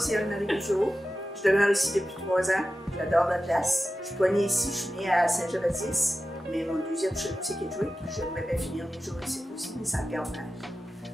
à. Je demeure ici depuis trois ans. J'adore la place. Je suis pas née ici, je suis née à Saint-Jean-Baptiste. Mais mon deuxième chez nous, c'est Kedgewick. J'aimerais bien finir mes jours ici aussi, mais ça me garde mal.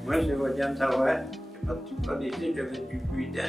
Moi, c'est William Tarouet. J'ai parti pas ici, j'avais du 8 ans.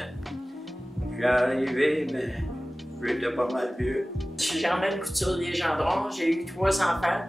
Je suis arrivé, mais j'étais pas mal vieux. Je suis Germaine Couturier Gendron. J'ai eu trois enfants.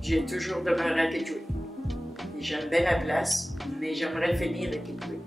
J'ai toujours demeuré à Kedgewick. J'aime bien la place, mais j'aimerais finir à Kedgewick.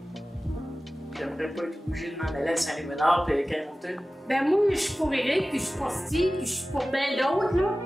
J'aimerais pas être obligée de m'en aller à Saint-Léonard et à Carrington. Ben moi, je suis pour Eric, puis je suis pour Steve, puis je suis pour bien d'autres, là.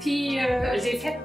Puis euh, j'ai fait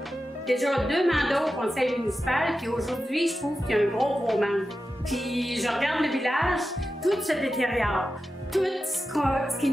déjà deux mandats au conseil municipal, puis aujourd'hui, je trouve qu'il y a un gros, gros manque. Puis je regarde le village, tout se détériore. Tout ce,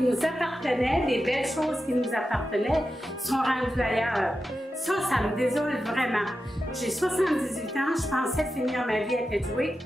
nous appartenait, les belles choses qui nous appartenaient, sont rendues ailleurs. Ça, ça me désole vraiment. J'ai 78 ans, je pensais finir ma vie à Kedgewick.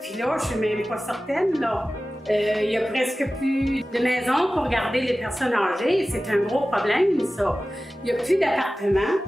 Puis là, je suis même pas certaine, là. Euh, Il y a presque plus de maisons pour garder les personnes âgées. C'est un gros problème, ça. Il n'y a plus d'appartements.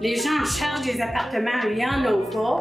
Les gens chargent des appartements, il n'y en a pas.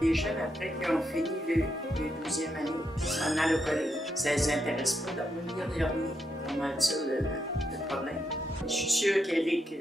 Les jeunes, après qui ont fini le, le 12e année, s'en allent au collège. Ça ne les intéresse pas d'avenir. C'est pas mal ça le, le, problème. Je suis sûre qu'Éric,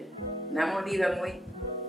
dans mon livre à moi,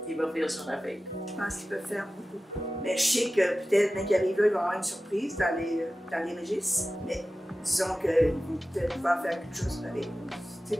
il va faire son affaire. Je pense qu'il peut faire beaucoup. Mais je sais que peut-être, quand il arrive là, il va y avoir une surprise dans les, dans les registres. Mais disons qu'il va peut-être pouvoir faire quelque chose avec nous.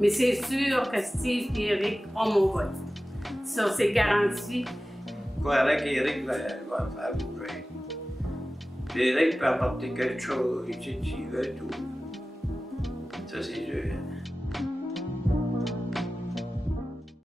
Mais c'est sûr que Steve et Eric ont mon vote. Ça, c'est garanti. Je croirais qu'Éric va, va faire bouger. Puis Éric peut apporter quelque chose ici s'il veut tout. Ça, c'est sûr.